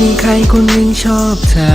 มีใครคนหนึ่งชอบเธอ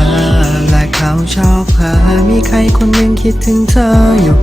และเขาชอบเธอ มีใครคนหนึ่งคิดถึงเธออยู่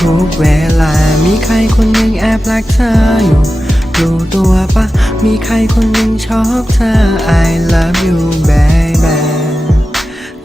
ทุกๆเวลา มีใครคนหนึ่งแอบรักเธออยู่รู้ตัวปะ มีใครคนหนึ่งชอบเธอ I love you baby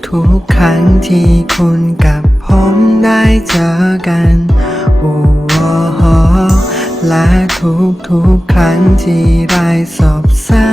ทุกครั้งที่คุณกับผมได้เจอกันโอ้โหและทุกทุกๆครั้งที่ได้สบสา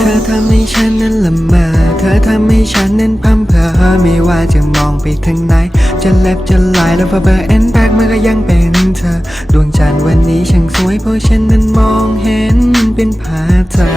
เธอทำให้ฉันนั้นละเมอเธอทำให้ฉันนั้นพัมเพอไม่ว่าจะมองไปทางไหน จะเล็บจะลายแล้วพอเบอร์เอ็นแบกมันก็ยังเป็นเธอ ดวงจันทร์วันนี้ช่างสวยเพราะฉันนั้นมองเห็นเป็นภาพเธอ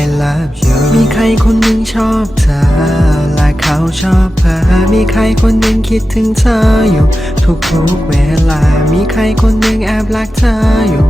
I love you มีใครคนหนึ่งชอบเธอและเขาชอบเธอ มีใครคนหนึ่งคิดถึงเธออยู่ ทุกๆเวลา มีใครคนหนึ่งแอบรักเธออยู่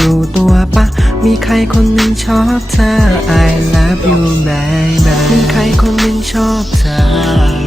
รู้ตัวปะ มีใครคนหนึ่งชอบเธอ I love you baby มีใครคนหนึ่งชอบเธอ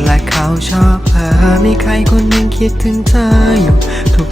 และเขาชอบเธอ มีใครคนหนึ่งคิดถึงเธออยู่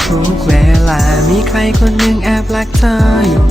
ทุกๆเวลา มีใครคนหนึ่งแอบรักเธออยู่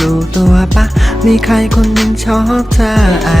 รู้ตัวปะ มีใครคนหนึ่งชอบเธอ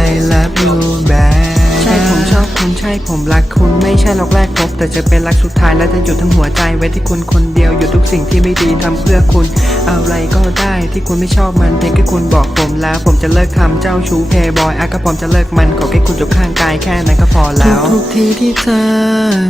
I love you baby ใช่ผมชอบคุณใช่ผมรักคุณไม่ใช่รอกแรกพบแต่จะเป็นรักสุดท้ายและจะหยุดทั้งหัวใจไว้ที่คุณคนเดียวหยุดทุกสิ่งที่ไม่ดีทำเพื่อคุณ อะไรก็ได้ที่คุณไม่ชอบมันเพียงแค่คุณบอกผมแล้ว ผมจะเลิกทำเจ้าชู้เพย์บอยอะก็ผมจะเลิกมันขอแค่คุณอยู่ข้างกายแค่นั้นก็พอแล้วทุกทีที่เธอ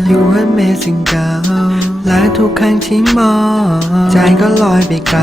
อยู่ amazing girl และทุกครั้งที่มองใจก็ลอยไปไกล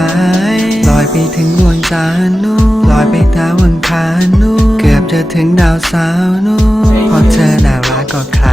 ลอยไปถึงดวงจันทร์นู่นลอยไปดาวอังคารนู่น เกือบจะถึงดาวสาร์นู่นพราะเธอน่ารักก็ใคร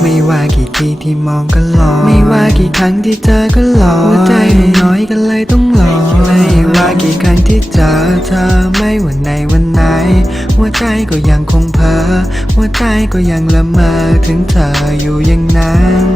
ไม่ว่ากี่ทีที่มองก็ลอยไม่ว่ากี่ครั้งที่เจอก็ลอยหัวใจหนูน้อยก็เลยต้องหลอไม่ว่ากี่ครั้งที่เจอเธอไม่วันไหนวันไหน หัวใจก็ยังคงเพ้อหัวใจก็ยังละเมอถึงเธออยู่อย่างนั้น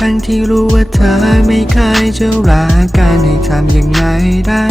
ทั้งที่รู้ว่าเธอไม่เคยจะรักกันให้ทำยังไงได้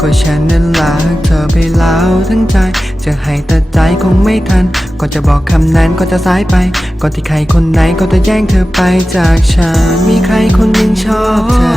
ก็ฉันนั้นรักเธอไปแล้วทั้งใจ จะให้ตัดใจคงไม่ทัน ก่อนจะบอกคำนั้นก็จะสายไป ก่อนที่ใครคนไหนก็จะแย่งเธอไปจากฉัน มีใครคนหนึ่งชอบเธอ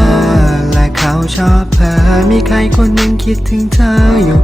และเขาชอบเธอ มีใครคนหนึ่งคิดถึงเธออยู่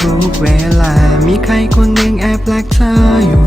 ทุกๆเวลา มีใครคนหนึ่งแอบรักเธออยู่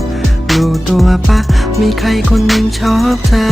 รู้ตัวปะมีใครคนหนึ่งชอบเธอ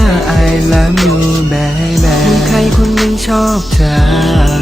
I love you baby มีใครคนหนึ่งชอบเธอ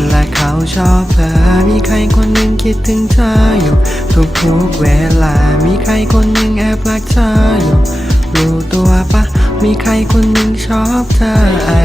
และเขาชอบเธอ มีใครคนหนึ่งคิดถึงเธออยู่ทุกๆเวลา มีใครคนหนึ่งแอบรักเธออยู่รู้ตัวปะมีใครคนหนึ่งชอบเธอ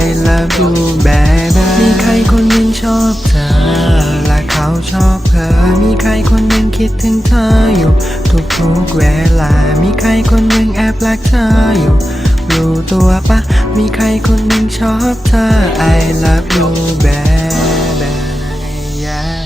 I love you baby มีใครคนหนึ่งชอบเธอ เขาชอบเธอ มีใครคนหนึ่งคิดถึงเธออยู่ ทุกๆเวลา มีใครคนหนึ่งแอบรักเธออยู่ รู้ตัวปะ มีใครคนหนึ่งชอบเธอ I love you baby yeah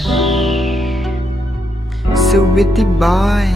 Sweetie boy